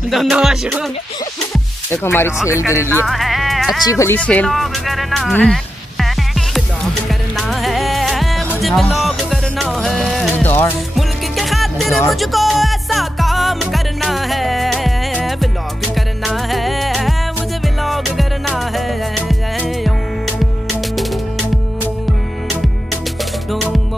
दोनों वाशरूम देखो हमारी सेल गिर गई है अच्छी भली सेल हम्म।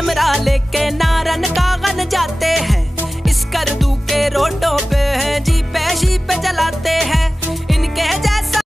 कैमरा लेके नारन कागन जाते हैं। इस कर दू के रोडों पे हैं जीपे शीपे चलाते हैं। इनके जैसा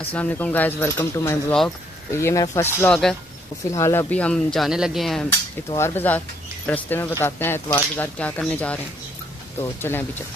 अस्सलाम वालेकुम guys welcome to my vlog तो ये मेरा फ़र्स्ट व्लॉग है। तो फ़िलहाल अभी हम जाने लगे हैं इतवार बाज़ार। रास्ते में बताते हैं इतवार बाज़ार क्या करने जा रहे हैं। तो चलें अभी चल।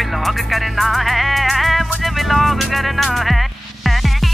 व्लॉग करना है मुझे व्लॉग करना है।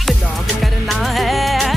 व्लॉग करना है।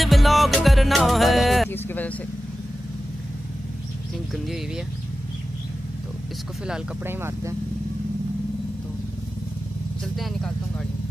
मुझे व्लॉग करना है। इसकी वजह से। गंदी हुई हुई है। तो इसको फ़िलहाल कपड़ा ही मारते हैं। तो चलते हैं निकालता हूँ गाड़ी में।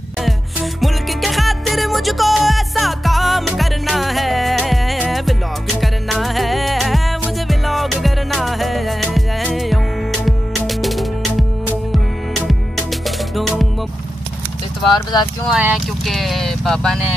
मुल्क के खातिर मुझको ऐसा काम करना है व्लॉग करना है मुझे व्लॉग करना है। इतवार बाज़ार क्यों आया है? क्योंकि पापा ने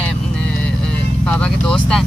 पापा के दोस्त हैं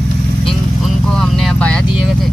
इन उनको हमने अबाया दिए हुए थे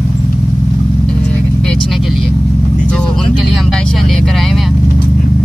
बेचने के लिए। तो उनके लिए हम डाइशा लेकर आए हुए हैं।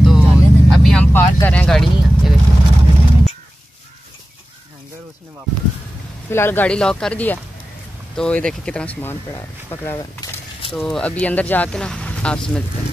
तो अभी हम पार्क कर रहे हैं गाड़ी। ये देखिए। फ़िलहाल गाड़ी लॉक कर दिया। तो ये देखिए कितना सामान पड़ा पकड़ा हुआ तो अभी अंदर जाके ना आपसे मिलते हैं।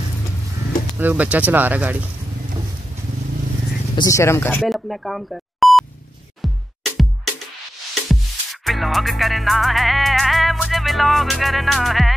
देखो बच्चा चला रहा है गाड़ी। उसे शर्म कर। अपना काम कर। व्लॉग करना है मुझे व्लॉग करना है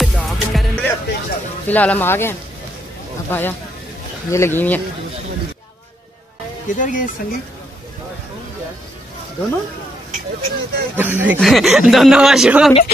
व्लॉग करना फ़िलहाल हम आ गए हैं अब आया ये लगी हुई है किधर गए संगीत दोनों दोनों वाशरूम है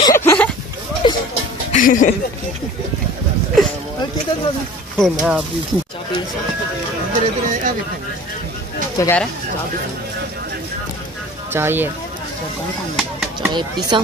क्या कह रहा है चाहिए चाय पीसा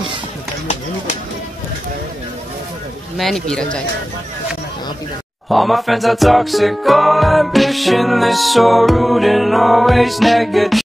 मैं नहीं पी रहा चाय। All my friends are toxic, all ambitionless, so rude and always negative.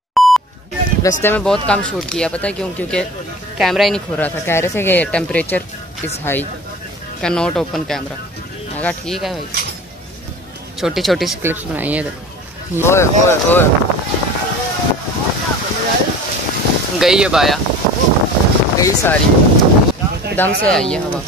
रास्ते में बहुत कम शूट किया पता है क्यों? क्योंकि कैमरा ही नहीं खुल रहा था। कह रहे थे कि temperature is high can not open camera मैं कहा ठीक है भाई। छोटी छोटी सी क्लिप्स बनाई है देखो ओए ओए ओए। गई है बाया। गई सारी। एकदम से आई है हवा।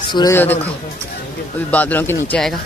सूरज देखो। अभी बादलों के नीचे आएगा।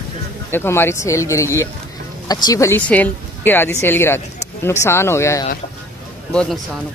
देखो, हमारी सेल गिर गई है। अच्छी भली सेल गिरा दी, सेल गिरा दी। नुकसान हो गया यार। बहुत नुकसान हो।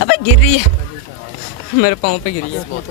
अबे, गिर रही है। मेरे पाँव पे गिरी है। बहुत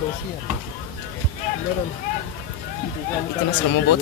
इतना बहुत।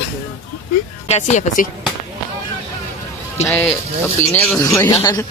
कैसी है फंसी? पीने को दो यार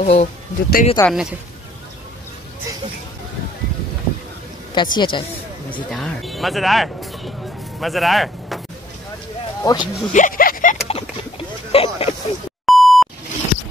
ओहो जूते भी उतारने थे। कैसी है चाय? मज़ेदार। मज़ेदार।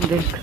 देख।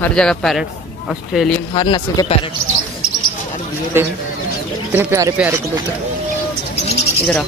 हर जगह पैरट। ऑस्ट्रेलियन हर नस्ल के पैरट। इतने प्यारे प्यारे कबूतर। इधर आ।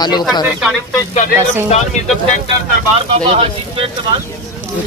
आलू बुखारा कैसे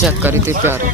चेक करी थी प्यारे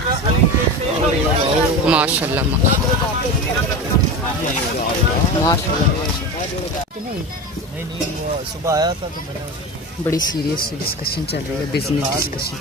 माशाल्लाह माशाल्लाह माशाल्लाह नहीं नहीं वो सुबह आया था तो मैंने बड़ी सीरियस डिस्कशन चल रही है बिज़नेस डिस्कशन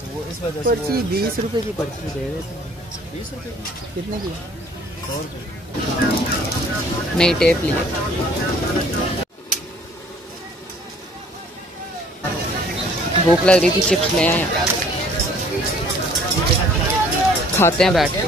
तो वो इस वजह से पर्ची बीस रुपए की पर्ची दे रहे थे। कितने की सौ नई टेप ली भूख लग रही थी चिप्स ले आए। खाते हैं बैठ के।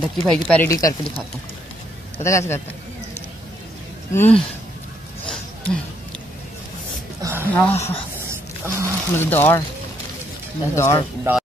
डक्की भाई की पैरोडी करके दिखाता हूँ। पता कैसे करता है? हम्म। आह, मज़ेदार डाल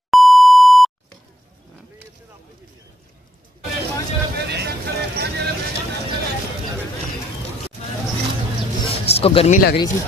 इसको गर्मी लग रही थी।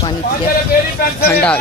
पानी पिया ठंडा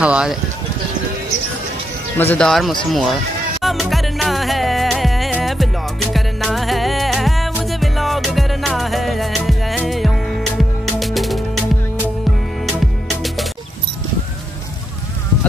हवा मज़ेदार मौसम हुआ। है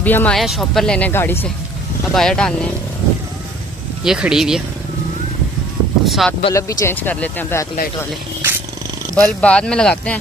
अभी हम आए हैं शॉप पर लेने गाड़ी से। अब आया डालने। ये खड़ी हुई है। तो साथ बल्ब भी चेंज कर लेते हैं बैक लाइट वाले। बल्ब बाद में लगाते हैं।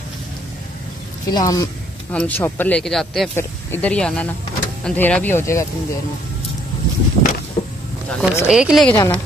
फ़िलहाल हम हम शॉप पर लेके जाते हैं। फिर इधर ही आना ना। अंधेरा भी हो जाएगा इतनी देर में। कौन सा? एक ही लेके जाना?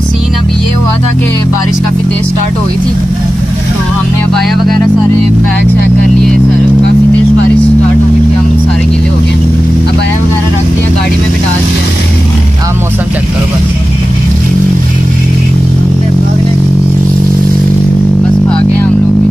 सीन अभी ये हुआ था कि बारिश काफ़ी तेज स्टार्ट हो गई थी। हमने अबाया वगैरह, सारे पैक शैक कर लिए, सर, काफ़ी तेज बारिश स्टार्ट हो गई थी, हम सारे गीले हो गए अबाया वगैरह, रख दिया, गाड़ी में भी डाल दिया। आप मौसम चेक करो बस। बस हम लोग भी।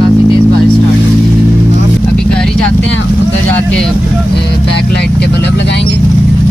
काफ़ी तेज बारिश स्टार्ट हो गई थी। अभी घर ही जाते हैं, उधर जाके बैक लाइट के बल्ब लगाएँगे,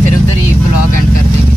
फिर उधर ही ब्लॉग एंड कर देंगे।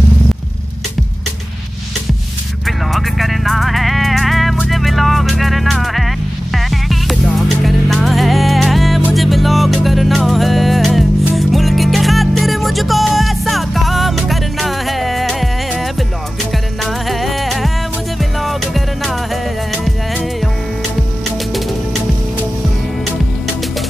व्लॉग करना है। मुझे करना है। मुझे व्लॉग करना है। मुल्क के खातिर मुझको ऐसा काम करना है। व्लॉग करना है, मुझे व्लॉग करना है।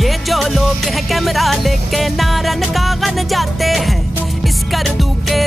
ये जो लोग हैं कैमरा लेके नारन कागन जाते हैं। इस कर के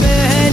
पे हैं।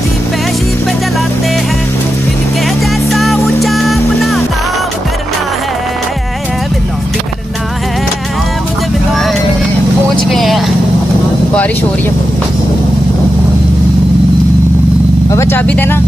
चलाते हैं। इनके जैसा ऊँचा अपना करना है। व्लॉग करना है। मुझे व्लॉग पहुँच गए हैं। बारिश हो रही है। बाबा चाबी देना।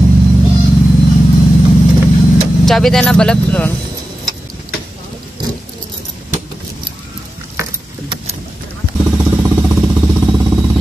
चाबी देना, बल्ब चलाना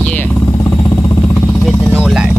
ये with no light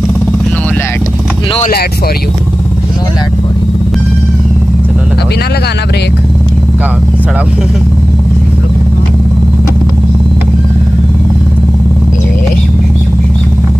no light no light for you no light for you चलो लगा अभी ना लगाना ब्रेक कहाँ सड़ा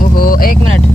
ओहो एक मिनट।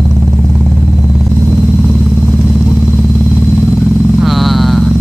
हाँ।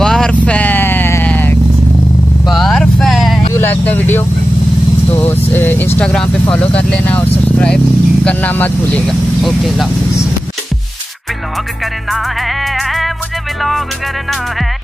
Perfect perfect you like the video तो इंस्टाग्राम पे फॉलो कर लेना और सब्सक्राइब करना मत भूलिएगा। ओके हाफिज़ करना है मुझे ब्लॉग करना है।